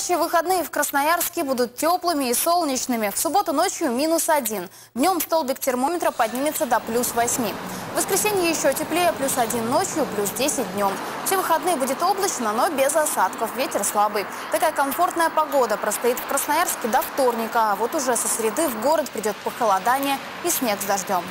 Предстоящие выходные в Красноярске будут теплыми и солнечными. В субботу ночью минус один. Днем столбик термометра поднимется до плюс восьми. В воскресенье еще теплее, плюс один ночью, плюс 10 днем. Все выходные будет облачно, но без осадков. Ветер слабый. Такая комфортная погода простоит в Красноярске до вторника. А вот уже со среды в город придет похолодание и снег с дождем.